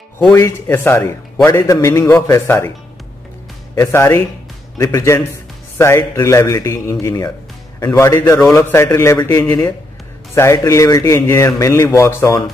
Who is SRE? What is the meaning of SRE? SRE represents Site Reliability Engineer. And what is the role of Site Reliability Engineer? Site Reliability Engineer mainly works on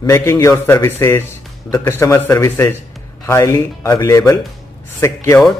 making your services, the customer services highly available, secured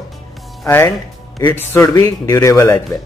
and it should be durable as well.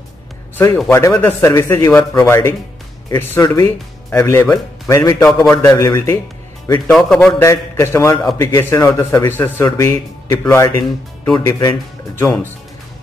So whatever the services you are providing, it should be available. When we talk about the availability, we talk about that customer application or the services should be deployed in two different zones.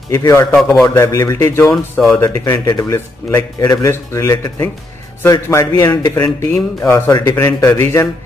If you are talk about the availability zones or the different AWS like AWS related things, so it might be in different team, uh, sorry, different uh, region,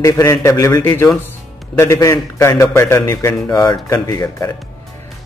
different availability zones, the different kind of pattern you can uh, configure, correct?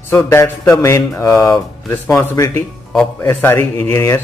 So that's the main uh, responsibility of SRE engineers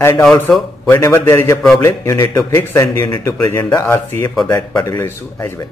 and also whenever there is a problem you need to fix and you need to present the RCA for that particular issue as well.